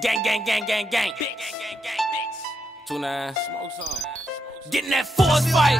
Gang, gang, gang, gang, gang. Two nine. Smoke some. Getting that force fight.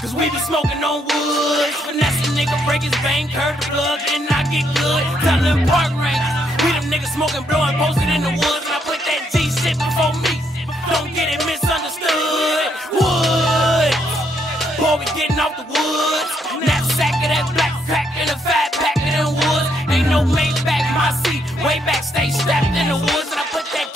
Cause we be smoking on woods. Finesse a nigga, break his vein, curve the plug, and I get good. Tell them park ranks. We them niggas smoking, blowing, posted in the woods.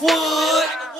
A.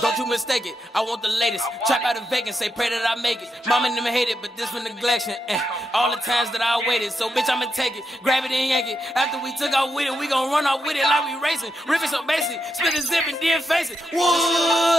Don't you mistake it, I want the latest. Trap out of Vegas, say pray that I make it. Mama never hate it, but this for neglection. Eh. All the times that I waited, so bitch, I'ma take it. Grab it and yank it. After we took off with it, we gon' run off with it like we racing. Ripping so basic, spit the zip and then face it. Wood!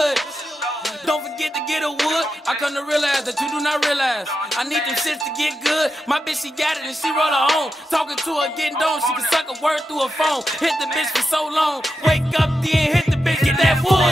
Don't to get a wood. I come to realize that you do not realize. I need them shits to get good. My bitch, she got it and she roll her own. Talking to her, getting done. She can suck a word through her phone. Hit the bitch for so long. Wake up, then hit the bitch, get that wood.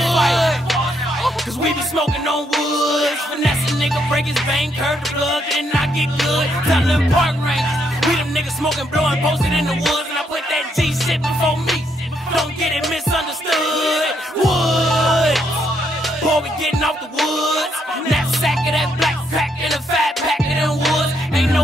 Cause we be smoking on woods. Finesse a nigga, break his vein, curve the plug, and I get good. Tell them park ranks. We them niggas smoking, blowing, posted in the woods, and I put that G shit before me.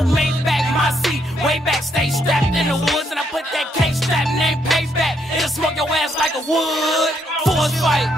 No Maybach, my seat. Way back, stay strapped in the woods, and I put that K strap ain't payback. It'll smoke your ass like a wood. Force fight.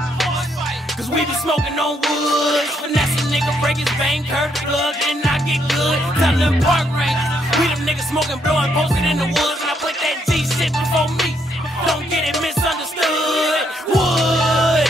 Cause we be smoking on woods. Finesse a nigga, break his vein, curve the plug, and I get good. Tell them park ranks. We them niggas smoking, blowing, posted in the woods, and I put that G shit before me. Don't get it misunderstood. Wood.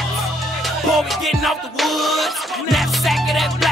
Boy, we getting off the woods. Knapsack of that black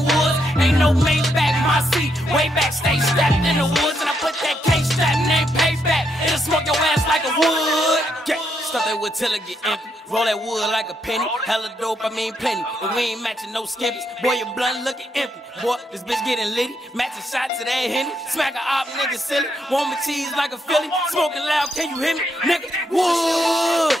stay strapped in the woods, and I put that K strap and payback. It'll smoke your ass like a wood. Yeah. Stuff that wood till it get empty. Roll that wood like a penny. Hella dope, I mean plenty. And we ain't matching no skimpies. Boy, your blunt looking empty. Boy, this bitch getting litty. Matching shots to that henny. Smack a op, nigga silly. Want me cheese like a Philly. Smoking loud, can you hear me? Nigga, woods.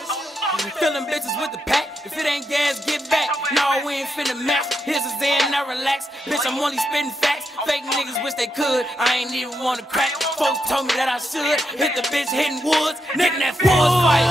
Filling bitches with the pack. If it ain't gas, get back. No, we ain't finna mess. Here's a Zen, now relax. Bitch, I'm only spitting facts. Fake niggas wish they could. I ain't even wanna crack. Folks told me that I should. Hit the bitch hitting woods. Nigga, that force fight.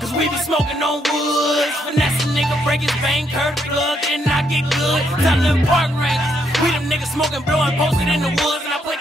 Cause we be smoking on woods. Finesse a nigga, break his vein, curve the plug, and I get good. Tell them park ranks. We them niggas smoking, blowing, posted in the woods, and I put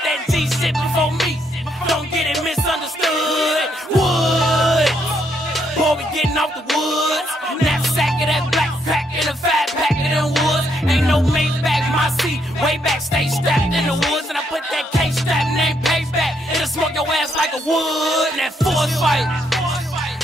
like a wood. And that force fight.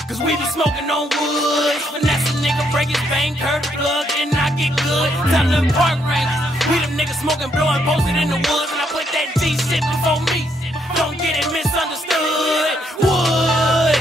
Cause we be smoking on woods. Finesse a nigga, break his curve the plug, and I get good. Tell them park ranks. We them niggas smoking, blowing, posted in the woods, and I put that G shit before me. Don't get it misunderstood. Wood.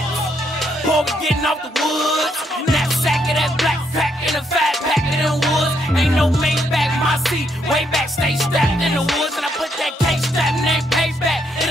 Boy, we getting off the woods. Knapsack of that black crack and a fat pack of them woods. Ain't no Maybach, my seat. Way back, stay strapped in the woods, and I put that K strap and ain't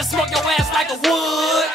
just smoke your ass like a wood.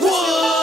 Wood.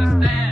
understand.